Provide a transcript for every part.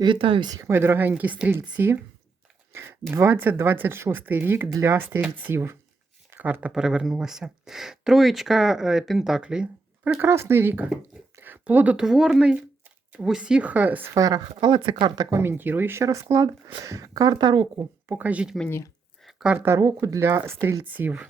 Вітаю всіх, мої дорогенькі стрільці. 2026 рік для стрільців. Карта перевернулася. Троєчка е, Пентаклі. Прекрасний рік. Плодотворний в усіх е, сферах. Але це карта коментуюча розклад. Карта року. Покажіть мені. Карта року для стрільців.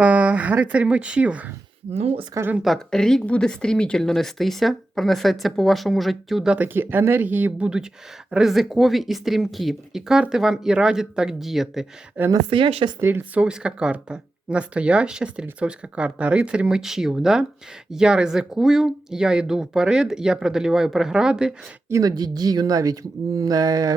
Е, Рицарь мечів. Ну, скажімо так, рік буде стрімітельно нестися, пронесеться по вашому життю, да, такі енергії будуть ризикові і стрімкі. І карти вам і радять так діяти. Е, Настояща стрільцовська карта. Настояща стрільцовська карта. Рицарь мечів. Да? Я ризикую, я йду вперед, я преодоліваю прегради, іноді дію навіть е,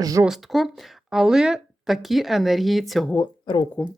жорстко, але такі енергії цього року.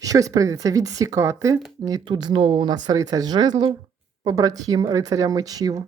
Щось прийдеться відсікати. І тут знову у нас рицарь жезлов, побратім рицаря мечів.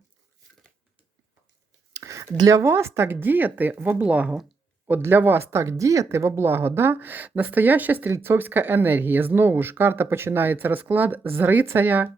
Для вас так діяти во благо. От для вас так діяти во благо, да? настояща стрільцовська енергія. Знову ж карта починається розклад з рицаря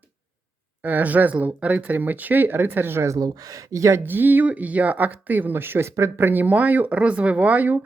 е, жезлов, рицарь мечей, рицарь жезлов. Я дію, я активно щось предпринімаю, розвиваю.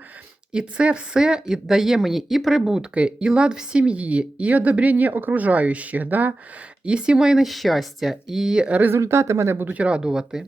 І це все і дає мені і прибутки, і лад в сім'ї, і одобрення окружаючих, да? і сімейне щастя, і результати мене будуть радувати.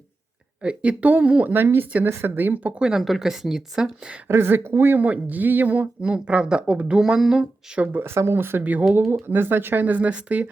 Е, І тому на місці не сидимо, покой нам тільки сніться, ризикуємо, діємо, ну, правда, обдуманно, щоб самому собі голову незначай не знести.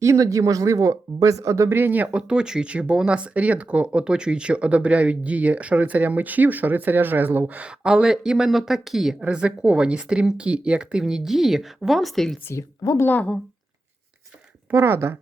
Іноді, можливо, без одобрення оточуючих, бо у нас рідко оточуючі одобряють дії що рицаря мечів, що рицаря жезлов. Але іменно такі ризиковані, стрімкі і активні дії вам, стрільці, во благо. Порада.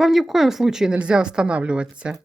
Вам ни в коем случае нельзя останавливаться.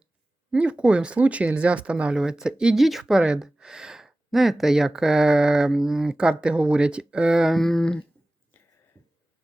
Ні в коем случае нельзя останавливаться. Ідіть вперед. Знаєте, як е, карти говорять, ем,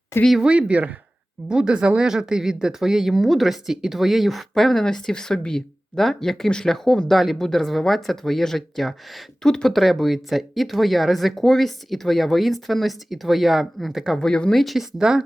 твій вибір буде залежати від твоєї мудрості і твоєї впевненості в собі. Да? Яким шляхом далі буде розвиватися твоє життя. Тут потребується і твоя ризиковість, і твоя воїнственність, і твоя така войовничість. Да?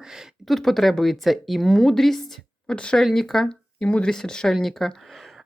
Тут потребується і мудрість отшельника, і мудрість отшельника.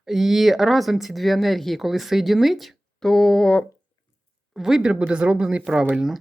І разом ці дві енергії, коли соєдинить, то вибір буде зроблений правильно,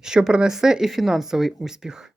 що принесе і фінансовий успіх.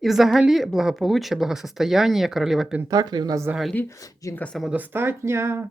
І взагалі благополуччя, благосостояння, королева Пентаклі у нас взагалі жінка самодостатня,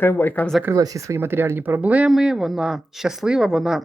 яка закрила всі свої матеріальні проблеми, вона щаслива, вона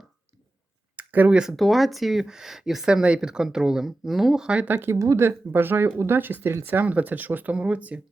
керує ситуацією і все в неї під контролем. Ну, хай так і буде. Бажаю удачі стрільцям у 26-му році.